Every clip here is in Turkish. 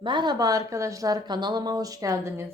Merhaba arkadaşlar kanalıma hoş geldiniz.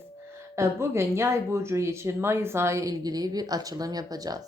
Ee, Bugün yay burcu için Mayıs ayı ilgili bir açılım yapacağız.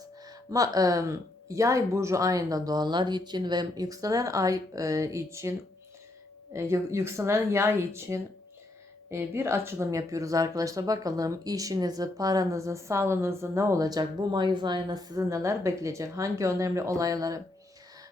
Ma yay burcu ayında doğanlar için ve yükselen ay e, için e, yü- yükselen yay için e, bir açılım yapıyoruz arkadaşlar. Bakalım işinizi, paranızı, sağlığınızı ne olacak? Bu Mayıs ayında sizi neler bekleyecek? Hangi önemli olayları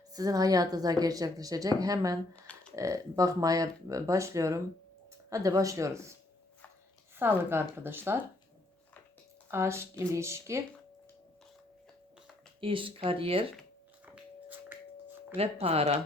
sizin hayatınıza gerçekleşecek? Hemen bakmaya başlıyorum. Hadi başlıyoruz. Sağlık arkadaşlar. Aşk, ilişki, iş, kariyer ve para.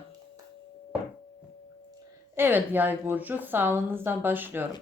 Evet yay burcu sağlığınızdan başlıyorum.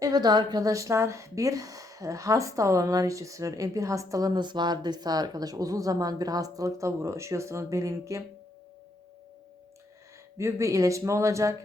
Evet arkadaşlar bir hasta olanlar için söylüyorum. E, Bir hastalığınız vardıysa arkadaş uzun zaman bir hastalıkla uğraşıyorsunuz bilin ki büyük bir iyileşme olacak.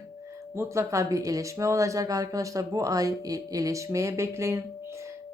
Mutlaka bir iyileşme olacak arkadaşlar. Bu ay iyileşmeye bekleyin.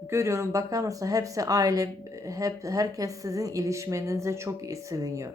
Görüyorum bakar mısın hepsi aile hep herkes sizin iyileşmenize çok seviniyor.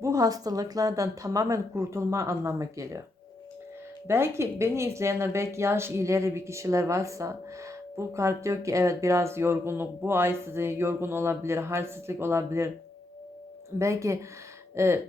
Bu hastalıklardan tamamen kurtulma anlamı geliyor. Belki beni izleyenler belki yaş ileri bir kişiler varsa bu kart diyor ki evet biraz yorgunluk bu ay size yorgun olabilir, halsizlik olabilir. Belki e,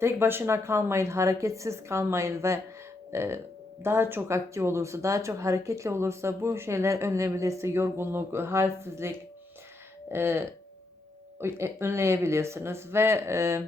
tek başına kalmayın, hareketsiz kalmayın ve e, daha çok aktif olursa, daha çok hareketli olursa bu şeyler önleyebilirse yorgunluk, halsizlik e, önleyebilirsiniz ve e,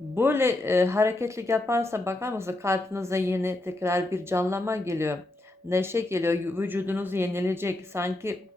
böyle e, hareketlik yaparsa bakar mısın kartınıza yeni tekrar bir canlama geliyor. Neşe geliyor, vücudunuz yenilecek. Sanki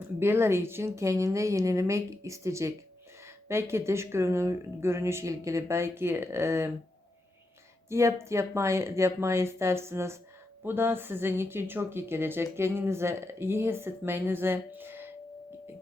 birileri için kendini yenilemek isteyecek. Belki dış görünüş, görünüş ilgili, belki e, diyet yapmayı, yapmayı istersiniz. Bu da sizin için çok iyi gelecek. Kendinize iyi hissetmenize,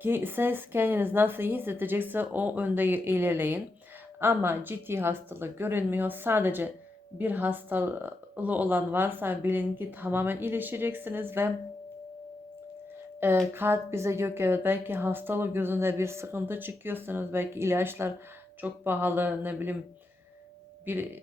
ki siz kendiniz nasıl iyi hissedecekse o önde ilerleyin. Ama ciddi hastalık görünmüyor. Sadece bir hastalığı olan varsa bilin ki tamamen iyileşeceksiniz ve e, kalp bize ki evet belki hastalık gözünde bir sıkıntı çıkıyorsunuz. Belki ilaçlar çok pahalı ne bileyim bir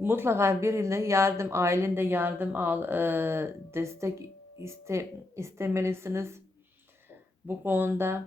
mutlaka biriyle yardım ailende yardım al e, destek iste, istemelisiniz bu konuda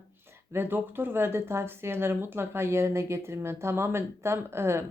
ve doktor verdiği tavsiyeleri mutlaka yerine getirmeli. Tamamen tam e,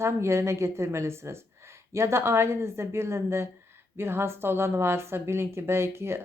tam yerine getirmelisiniz. Ya da ailenizde birilerinde bir hasta olan varsa bilin ki belki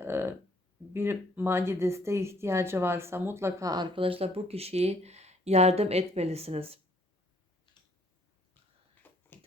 bir maddi desteğe ihtiyacı varsa mutlaka arkadaşlar bu kişiyi yardım etmelisiniz.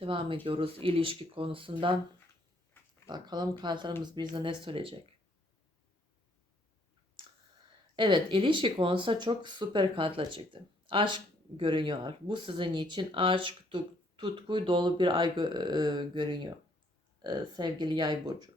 Devam ediyoruz ilişki konusundan. Bakalım kartlarımız bize ne söyleyecek. Evet ilişki konusu çok süper kartla çıktı. Aşk görünüyor. Bu sizin için aşk, tutku dolu bir ay gö- e, görünüyor. E, sevgili yay burcu.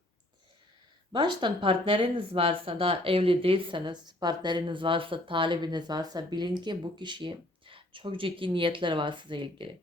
Baştan partneriniz varsa da evli değilseniz, partneriniz varsa, talibiniz varsa bilin ki bu kişi çok ciddi niyetleri var size ilgili.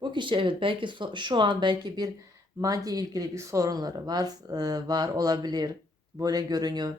Bu kişi evet belki so- şu an belki bir maddi ilgili bir sorunları var e, var olabilir. Böyle görünüyor.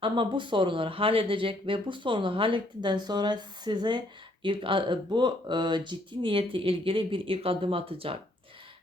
Ama bu sorunları halledecek ve bu sorunu hallettikten sonra size ilk a- bu e, ciddi niyeti ilgili bir ilk adım atacak.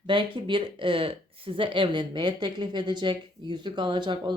Belki bir e, size evlenmeye teklif edecek, yüzük alacak e,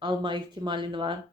alma ihtimali var.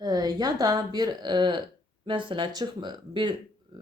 E, ya da bir e, mesela çıkma bir e,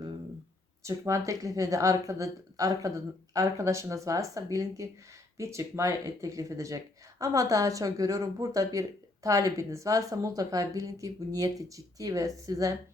çıkma teklif ede arkada, arkada, arkadaşınız varsa bilin ki bir çıkma teklif edecek. Ama daha çok görüyorum burada bir talibiniz varsa mutlaka bilin ki bu niyeti ciddi ve size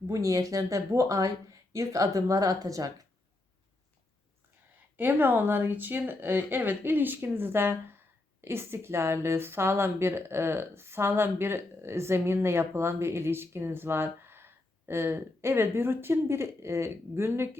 bu niyetlerinde bu ay ilk adımları atacak. Evli olanlar için e, evet ilişkinizde istikrarlı, sağlam bir e, sağlam bir zeminle yapılan bir ilişkiniz var. E, Evet bir rutin bir günlük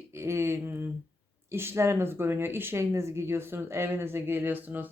işleriniz görünüyor. İş yerinize gidiyorsunuz, evinize geliyorsunuz.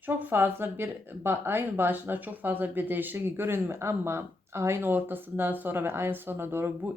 Çok fazla bir ba- ayın başında çok fazla bir değişiklik görünmüyor ama ayın ortasından sonra ve ayın sonuna doğru bu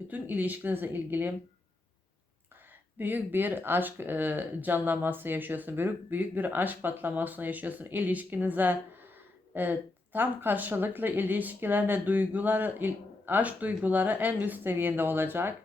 bütün ilişkinizle ilgili büyük bir aşk e, canlanması yaşıyorsun. Büyük büyük bir aşk patlaması yaşıyorsun. İlişkinize e, tam karşılıklı ilişkilerine duyguları, il- aşk duyguları en üst seviyede olacak.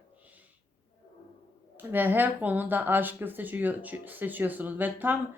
Ve her konuda aşkı seçiyor, seçiyorsunuz ve tam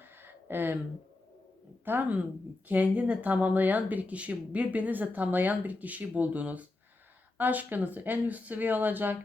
em, tam kendini tamamlayan bir kişi, birbirinizi tamamlayan bir kişi buldunuz. Aşkınız en üst seviye olacak.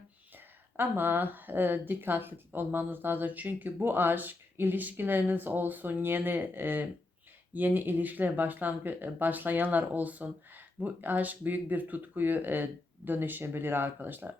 Ama e, dikkatli olmanız lazım. Çünkü bu aşk ilişkileriniz olsun, yeni e, yeni ilişkiler başlangı, başlayanlar olsun. Bu aşk büyük bir tutkuyu e, dönüşebilir arkadaşlar.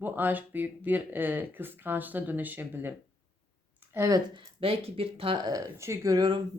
Bu aşk büyük bir e, kıskançlığa dönüşebilir. Evet, belki bir ta, e, şey görüyorum.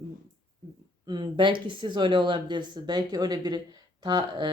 Belki siz öyle olabilirsiniz. Belki öyle bir ta, e,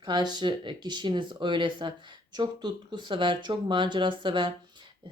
karşı kişiniz öyleyse çok tutku sever, çok macera sever,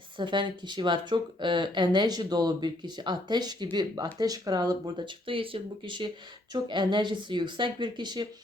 seven kişi var. Çok e, enerji dolu bir kişi. Ateş gibi, ateş kralı burada çıktığı için bu kişi çok enerjisi yüksek bir kişi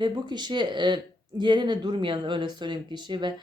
ve bu kişi e, yerine durmayan öyle söyleyeyim kişi ve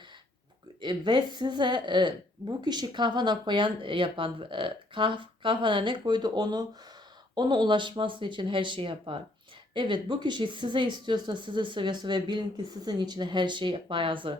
ve size e, bu kişi kafana koyan yapan e, kaf, kafana ne koydu onu ona ulaşması için her şeyi yapar. Evet bu kişi size istiyorsa sizi seviyorsa ve bilin ki sizin için her şey yapmaya hazır.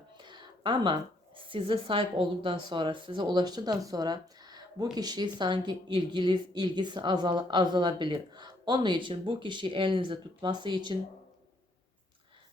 Ama size sahip olduktan sonra, size ulaştıktan sonra bu kişi sanki ilgili, ilgisi azal, azalabilir. Onun için bu kişiyi elinizde tutması için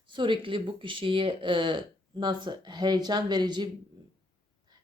sürekli bu kişiyi e, nasıl heyecan verici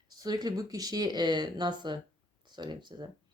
sürekli bu kişiyi e, nasıl söyleyeyim size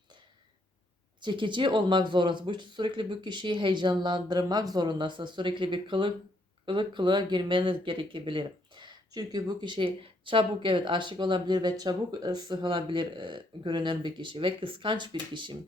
çekici olmak zorundasın. Sürekli bu kişiyi heyecanlandırmak zorundasın. Sürekli bir kılık ılık kılığa girmeniz gerekebilir. Çünkü bu kişi çabuk evet aşık olabilir ve çabuk e, sıkılabilir e, görünen bir kişi ve kıskanç bir kişi.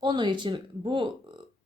Onun için bu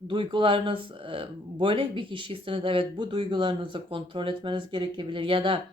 duygularınız e, böyle bir kişiyseniz evet bu duygularınızı kontrol etmeniz gerekebilir ya da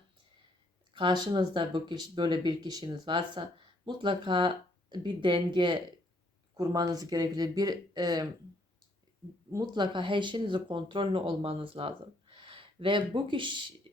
karşınızda bu kişi böyle bir kişiniz varsa mutlaka bir denge kurmanız gerekebilir. Bir e, mutlaka her şeyinizi kontrollü olmanız lazım. Ve bu kişi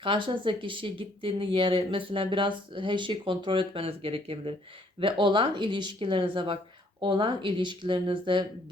karşınızdaki kişi gittiğini yere mesela biraz her şeyi kontrol etmeniz gerekebilir. Ve olan ilişkilerinize bak. Olan ilişkilerinizde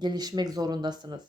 gelişmek zorundasınız.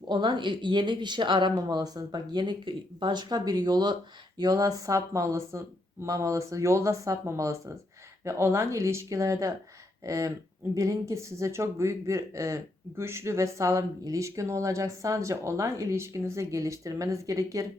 Olan yeni bir şey aramamalısınız. Bak yeni başka bir yolu yola sapmalısın, mamalısınız. Yolda sapmamalısınız. Ve olan ilişkilerde e, bilin ki size çok büyük bir e, güçlü ve sağlam bir ilişkin olacak. Sadece olan ilişkinizi geliştirmeniz gerekir.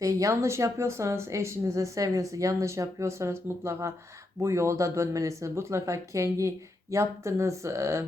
Ve yanlış yapıyorsanız eşinize, sevgilinize yanlış yapıyorsanız mutlaka bu yolda dönmelisiniz. Mutlaka kendi yaptığınız e,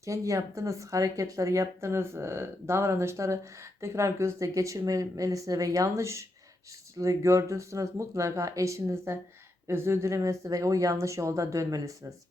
kendi yaptığınız hareketleri, yaptığınız davranışları tekrar gözde geçirmelisiniz ve yanlış gördüyseniz mutlaka eşinize özür dilemesi ve o yanlış yolda dönmelisiniz.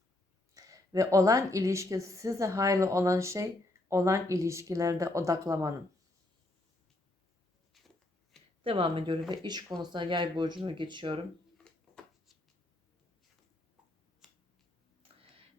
Ve olan ilişki size hayırlı olan şey olan ilişkilerde odaklamanın. Devam ediyorum ve iş konusuna yay burcunu geçiyorum.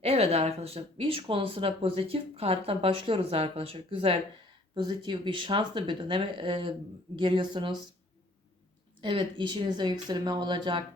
Evet arkadaşlar iş konusuna pozitif kartla başlıyoruz arkadaşlar. Güzel pozitif bir şanslı bir döneme e, giriyorsunuz. Evet işinizde yükselme olacak.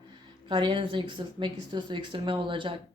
Kariyerinizi yükseltmek istiyorsa yükselme olacak.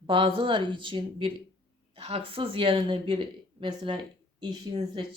Bazıları için bir haksız yerine bir mesela işinizde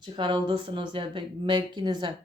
çıkarıldıysanız ya da mevkinize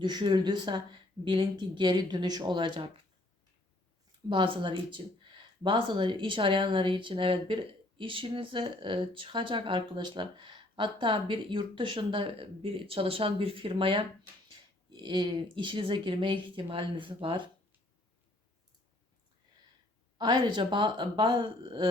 düşürüldüyse bilin ki geri dönüş olacak. Bazıları için. Bazıları iş arayanları için evet bir işinize e, çıkacak arkadaşlar. Hatta bir yurt dışında bir çalışan bir firmaya e, işinize girme ihtimaliniz var. Ayrıca ba, ba, e,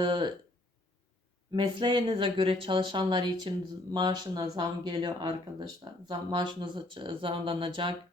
mesleğinize göre çalışanlar için maaşına zam geliyor arkadaşlar. Zam, maaşınıza zamlanacak.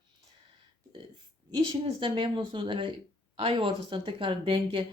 E, İşinizde memnunsunuz. Evet, ay ortasında tekrar denge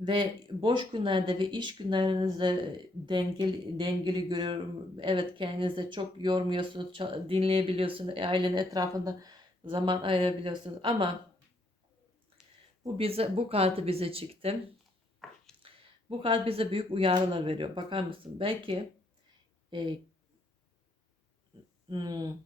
ve boş günlerde ve iş günlerinizde dengeli, dengeli görüyorum. Evet kendinizi çok yormuyorsunuz, dinleyebiliyorsunuz, ailenin etrafında zaman ayırabiliyorsunuz. Ama bu bize bu kartı bize çıktı. Bu kart bize büyük uyarılar veriyor. Bakar mısın? Belki e, hmm,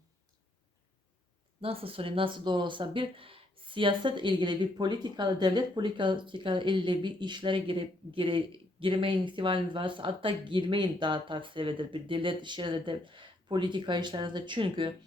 nasıl söyleyeyim, nasıl doğru olsa bir siyaset ilgili bir politika, devlet politika ilgili bir işlere gire, gire, girmeyin ihtimaliniz varsa hatta girmeyin daha tavsiye ederim. Bir devlet işlerinde, politika işlerinde. Çünkü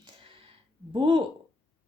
bu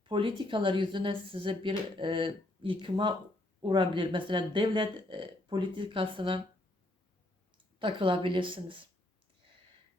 politikalar yüzüne size bir e, yıkıma uğrabilir. Mesela devlet e, politikasına takılabilirsiniz.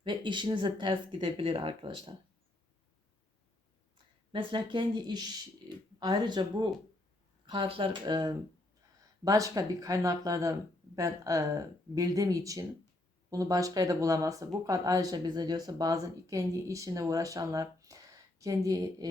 Ve işinize ters gidebilir arkadaşlar. Mesela kendi iş ayrıca bu kartlar e, başka bir kaynaklardan ben e, bildiğim için bunu başka yerde bulamazsa bu kart ayrıca bize diyorsa bazen kendi işine uğraşanlar kendi e,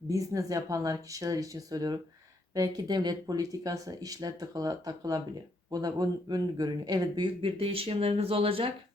business yapanlar kişiler için söylüyorum. Belki devlet politikası işler takıla, takılabilir. Buna bunu, bunu görünüyor. Evet büyük bir değişimleriniz olacak.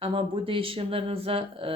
Ama bu değişimlerinize e,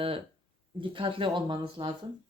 dikkatli olmanız lazım.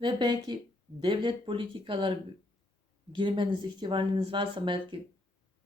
Ve belki devlet politikaları girmeniz ihtimaliniz varsa belki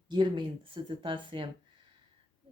girmeyin size tavsiyem.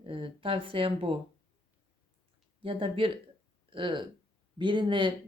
E, tavsiyem bu. Ya da bir e, birine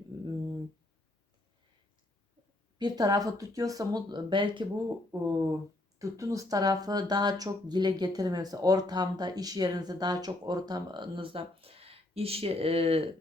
bir tarafı tutuyorsa belki bu e, tuttuğunuz tarafı daha çok dile getirmesi ortamda, iş yerinizde daha çok ortamınızda iş e,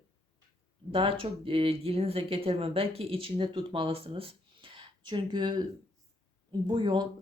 daha çok e, dilinize getirme belki içinde tutmalısınız. Çünkü bu yol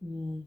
hmm,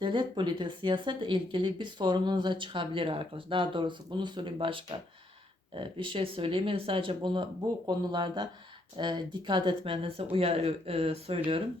devlet politikası, siyasetle ilgili bir sorununuza çıkabilir arkadaşlar. Daha doğrusu bunu söyleyeyim başka e, bir şey söyleyeyim. Sadece bunu bu konularda e, dikkat etmenizi uyarı e, söylüyorum.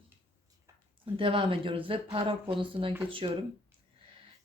Devam ediyoruz ve para konusuna geçiyorum.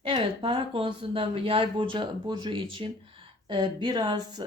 Evet para konusunda yay burcu, burcu için e, biraz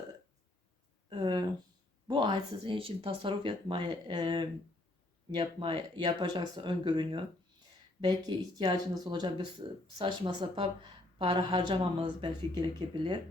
e, bu ay sizin için tasarruf yapmaya e, yapmaya yapacaksa öngörünüyor. Belki ihtiyacınız olacak bir saçma sapan para harcamamanız belki gerekebilir.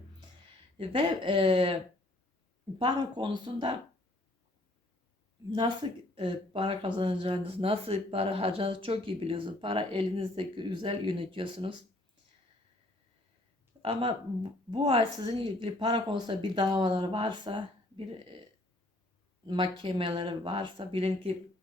Ve e, para konusunda nasıl e, para kazanacağınız, nasıl para harcayacağınızı çok iyi biliyorsunuz. Para elinizde güzel yönetiyorsunuz. Ama bu- bu ay sizin ilgili para konusunda bir davalar varsa, bir e, mahkemeleri varsa bilin ki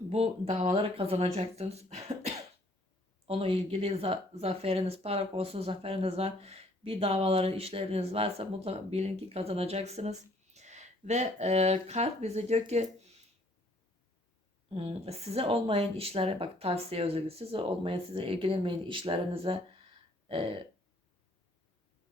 bu davaları kazanacaksınız. Onunla ilgili za- zaferiniz, para konusunda zaferiniz var. Bir davaların işleriniz varsa mutlaka bilin ki kazanacaksınız. Ve e, kart bize diyor ki hmm, size olmayan işlere bak tavsiye özürlü size olmayan size ilgilenmeyen işlerinize e,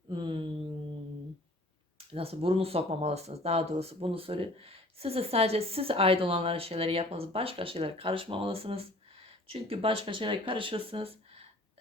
hmm, nasıl burnu sokmamalısınız daha doğrusu bunu söyleyeyim. Size sadece size ait olanlar şeyleri yapmanız başka şeylere karışmamalısınız. Çünkü başka şeylere karışırsınız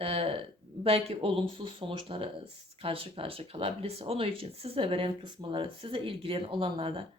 e, belki olumsuz sonuçlara karşı karşı kalabilirsiniz. Onun için size veren kısımları, size ilgilenen olanlarda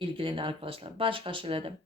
ilgilenin arkadaşlar. Başka şeylere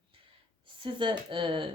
size e,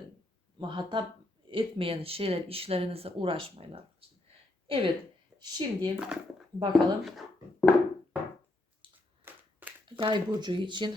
muhatap etmeyen şeyler, işlerinize uğraşmayın arkadaşlar. Evet, şimdi bakalım Yay burcu için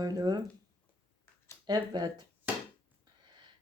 söylüyorum. Evet.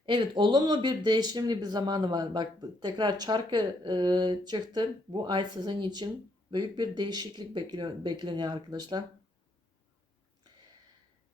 Evet, olumlu bir değişimli bir zamanı var. Bak tekrar çarkı e, çıktı. Bu ay sizin için büyük bir değişiklik bekliyor, bekleniyor arkadaşlar.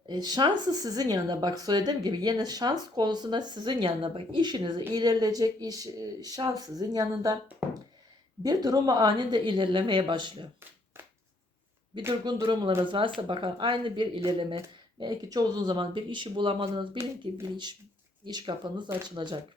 E, şansı sizin yanında. Bak söylediğim gibi yine şans konusunda sizin yanında. Bak işinizi ilerleyecek iş e, şans sizin yanında. Bir durumu aninde ilerlemeye başlıyor. Bir durgun durumlarınız varsa bakın aynı bir ilerleme. Belki çok uzun zaman bir işi bulamadınız. Bilin ki bir iş, iş kapınız açılacak.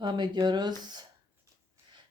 Devam ediyoruz.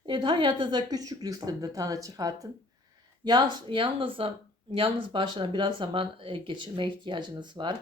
Evet, hayatınızda küçük lükslerinde tanı çıkartın. Yalnız, yalnız, yalnız başına biraz zaman e, geçirmeye ihtiyacınız var.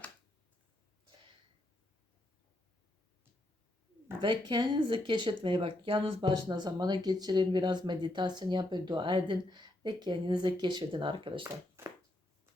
Ve kendinizi keşfetmeye bak. Yalnız başına zamana geçirin. Biraz meditasyon yapın, dua edin. Ve kendinizi keşfedin arkadaşlar.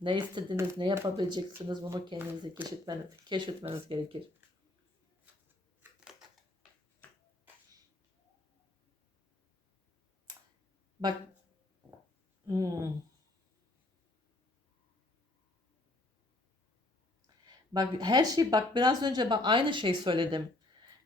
Ne istediniz, ne yapabileceksiniz bunu kendinize keşfetmeniz, keşfetmeniz gerekir. Bak. Hmm. Bak her şey bak biraz önce bak aynı şey söyledim.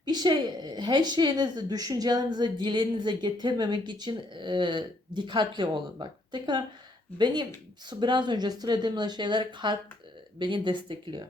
bir şey her şeyinizi, düşüncelerinizi, dilinize getirmemek için e, dikkatli olun. Bak tekrar benim biraz önce söylediğim şeyler kalp e, beni destekliyor.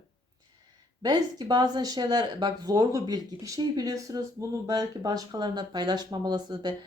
Belki bazen şeyler bak zorlu bilgi bir şey biliyorsunuz bunu belki başkalarına paylaşmamalısınız ve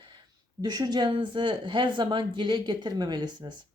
düşüncelerinizi her zaman dile getirmemelisiniz.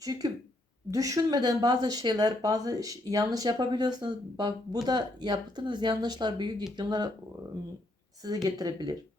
Çünkü düşünmeden bazı şeyler, bazı yanlış yapabiliyorsunuz. Bak bu da yaptığınız yanlışlar büyük yıkımlara ım, sizi getirebilir.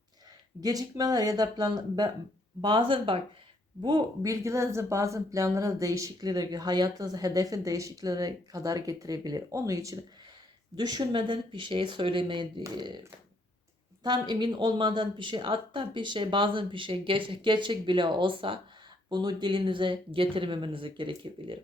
Gecikmeler ya da plan bazen bak bu bilgilerinizi bazen planlara değişikliklere, hayatınızı hedefin değişikliklere kadar getirebilir. Onun için düşünmeden bir şey söylemeye e, tam emin olmadan bir şey hatta bir şey bazen bir şey gerçek, gerçek bile olsa bunu dilinize getirmemeniz gerekebilir.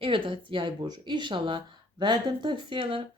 Evet yay burcu inşallah verdim tavsiyeler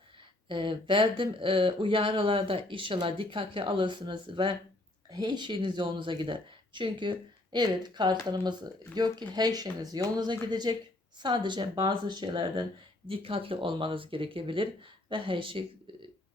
e, verdim e, uyarılarda inşallah dikkatli alırsınız ve her şeyiniz yolunuza gider. Çünkü evet kartlarımız diyor ki her şeyiniz yolunuza gidecek. Sadece bazı şeylerden dikkatli olmanız gerekebilir ve her şey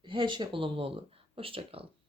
her şey olumlu olur. Hoşçakalın.